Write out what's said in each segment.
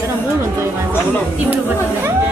내가 모르는 줄 알았어. 입으로 봤는데.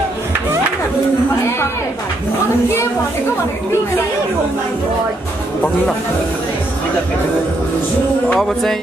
Bóng lắm. Ờ, bật xe.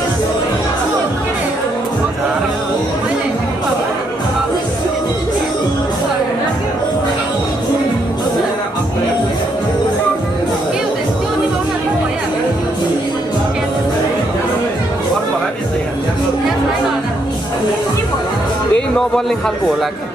नबल्ने खालको होला कि?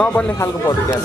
नबल्ने खालको पर्यो क्या?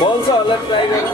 बल्छ होला ट्राई गर्नु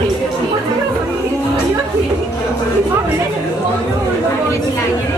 你又去？你又去？我明天去。你去哪里？